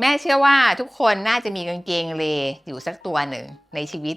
แม่เชื่อว่าทุกคนน่าจะมีกางเกงเลอยู่สักตัวหนึ่งในชีวิต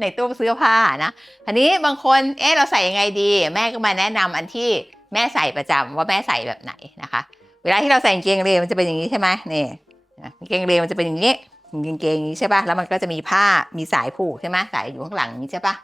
ในตู้เสื้อผ้านะทีนี้บางคนเอ๊ะเราใส่ยังไงดี แม่ก็มาแนะนำอันที่แม่ใส่ประจำว่าแม่ใส่แบบไหนนะคะ เวลาที่เราใส่กางเกงเลมันจะเป็นอย่างนี้ใช่ไหมนี่กางเกงเลมันจะเป็นอย่างนี้กางเกงอย่างนี้ใช่ปะแล้วมันก็จะมีผ้ามีสายผูกใช่ไหมสายอยู่ข้างหลังนี้ใช่ปะ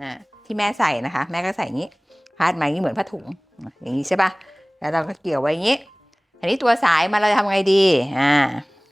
อ่าที่แม่ใส่นะคะ แม่ก็ใส่อย่างนี้พาดมาอย่างนี้เหมือนผ้าถุงอย่างนี้ใช่ป่ะแล้วเราก็เกี่ยวไว้อย่างนี้ อันนี้ตัวสายมาเราจะทำไงดี อ่า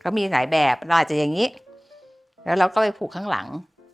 ก็มีหลายแบบ เราอาจจะอย่างนี้ แล้วเราก็ไปผูกข้างหลัง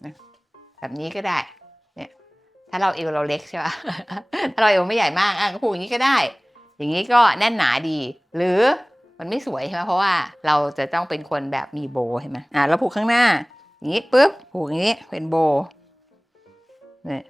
นะแบบนี้ก็ได้ เนี่ย ถ้าเราเอวเราเล็กใช่ปะถ้าเราเอวไม่ใหญ่มาก อะก็ผูกอย่างนี้ก็ได้ อย่างนี้ก็แน่นหนาดี หรือมันไม่สวยใช่ไหมเพราะว่าเราจะต้องเป็นคนแบบมีโบใช่ไหมอ่าเราผูกข้างหน้า อย่างนี้ปุ๊บ ผูกอย่างนี้เป็นโบ เนี่ย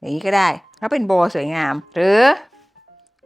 อย่างนี้ก็ได้ ถ้าเป็นโบสวยงาม หรือ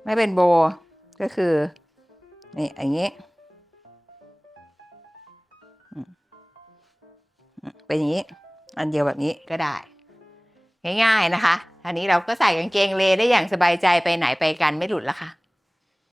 ไม่เป็นโบก็คือ นี่อย่างนี้เป็นอย่างนี้ อันเดียวแบบนี้ก็ได้ ง่ายๆนะคะอันนี้เราก็ใส่กางเกงเลได้อย่างสบายใจไปไหนไปกันไม่หลุดละค่ะ